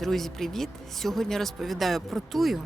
Друзі, привіт! Сьогодні розповідаю про тую.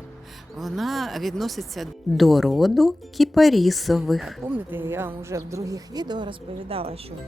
Вона відноситься до роду кіпарісових. Пам'ятаєте, я вам вже в других відео розповідала, що е,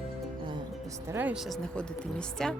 стараюся знаходити місця,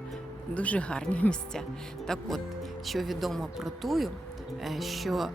дуже гарні місця. Так от, що відомо про тую, е, що е,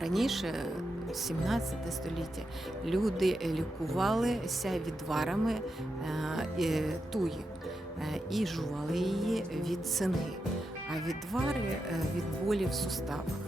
раніше, 17 століття, люди лікувалися відварами туї і жували її від цинги, а відвари е, від болі в суставах.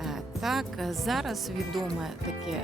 Е, Так, е, зараз відоме таке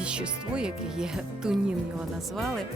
віщество, яке є тунін, його назвали.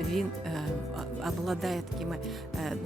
Він обладає такими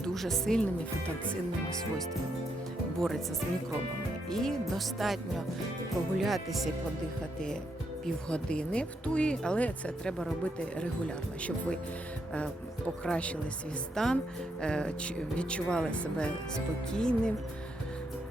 дуже сильними фітонцидними свойствами, бореться з мікробами. І достатньо прогулятися і подихати півгодини в туї, але це треба робити регулярно, щоб ви покращили свій стан, е, відчували себе спокійним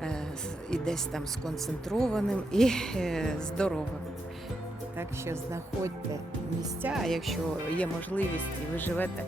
е, і десь там сконцентрованим і е, здоровим. Так що знаходьте місця, якщо є можливість і ви живете,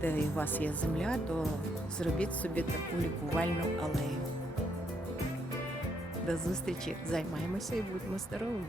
де у вас є земля, то зробіть собі таку лікувальну алею. До зустрічі, займаємося і будьмо здоровими.